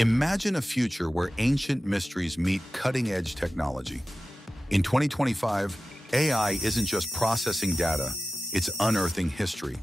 Imagine a future where ancient mysteries meet cutting-edge technology. In 2025, AI isn't just processing data, it's unearthing history.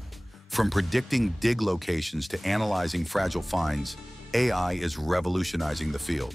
From predicting dig locations to analyzing fragile finds, AI is revolutionizing the field.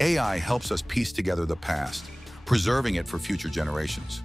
AI helps us piece together the past, preserving it for future generations.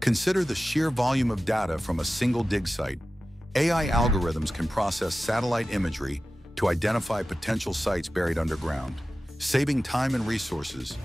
Consider the sheer volume of data from a single dig site. AI algorithms can process satellite imagery to identify potential sites buried underground, saving time and resources.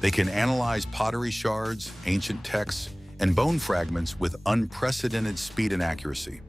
They can analyze pottery shards, ancient texts, and bone fragments with unprecedented speed and accuracy.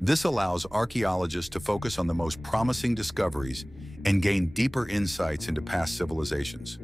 This allows archaeologists to focus on the most promising discoveries and gain deeper insights into past civilizations.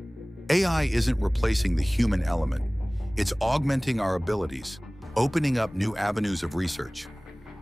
AI isn't replacing the human element. It's augmenting our abilities, opening up new avenues of research.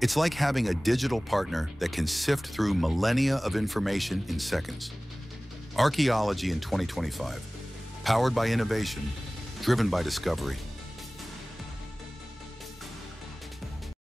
It's like having a digital partner that can sift through millennia of information in seconds. Archaeology in 2025, powered by innovation, driven by discovery.